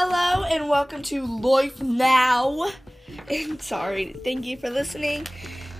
Hello and welcome to Life Now. And sorry, thank you for listening.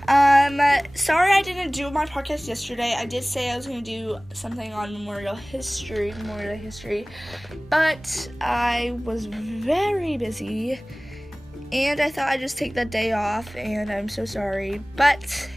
Um, sorry I didn't do my podcast yesterday. I did say I was going to do something on Memorial History, Memorial History, but I was very busy and I thought I'd just take that day off and I'm so sorry, but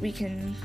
we can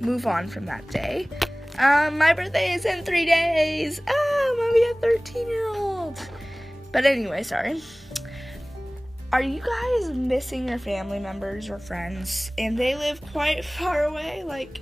move on from that day. Um, my birthday is in three days. Oh, I'm gonna be a 13 year old. But anyway, sorry. Are you guys missing your family members or friends? And they live quite far away, like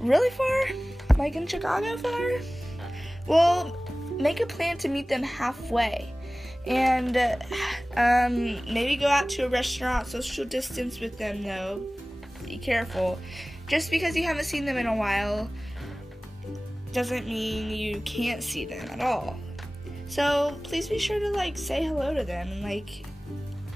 really far? Like in Chicago far? Well, make a plan to meet them halfway. And um, maybe go out to a restaurant, social distance with them though. Be careful. Just because you haven't seen them in a while doesn't mean you can't see them at all. So please be sure to like say hello to them and like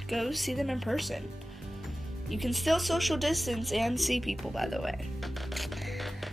go see them in person. You can still social distance and see people, by the way.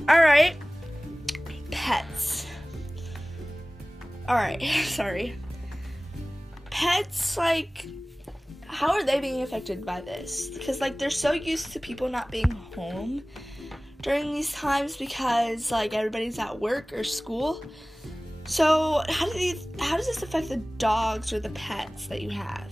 Alright, pets. Alright, sorry. Pets, like, how are they being affected by this? Because like they're so used to people not being home during these times because like everybody's at work or school. So, how do these how does this affect the dogs or the pets that you have?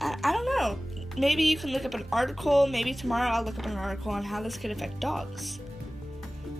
I, I don't know. Maybe you can look up an article. Maybe tomorrow I'll look up an article on how this could affect dogs.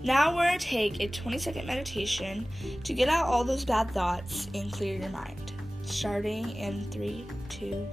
Now we're going to take a 20 second meditation to get out all those bad thoughts and clear your mind. Starting in 3, 2,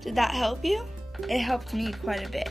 Did that help you? It helped me quite a bit.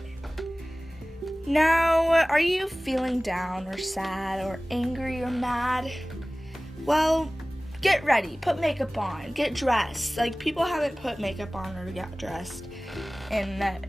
Now, are you feeling down or sad or angry or mad? Well, get ready, put makeup on, get dressed. Like, people haven't put makeup on or got dressed in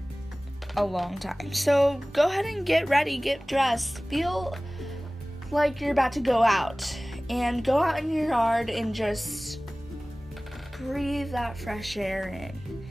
a long time. So, go ahead and get ready, get dressed. Feel like you're about to go out and go out in your yard and just breathe that fresh air in.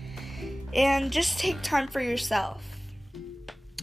And just take time for yourself.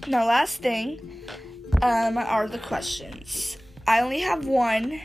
Now, last thing um, are the questions. I only have one.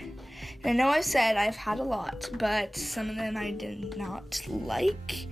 I know I said I've had a lot, but some of them I did not like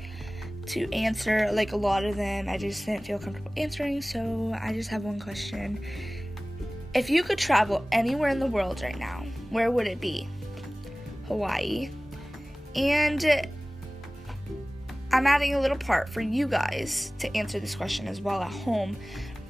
to answer. Like a lot of them, I just didn't feel comfortable answering. So I just have one question. If you could travel anywhere in the world right now, where would it be? Hawaii. And I'm adding a little part for you guys to answer this question as well at home.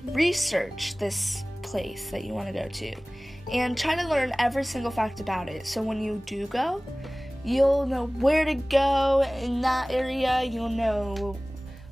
Research this place that you want to go to and try to learn every single fact about it. So when you do go, you'll know where to go in that area, you'll know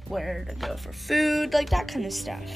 where to go for food, like that kind of stuff.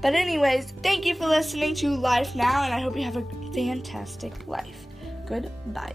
But, anyways, thank you for listening to Life Now, and I hope you have a fantastic life. Goodbye.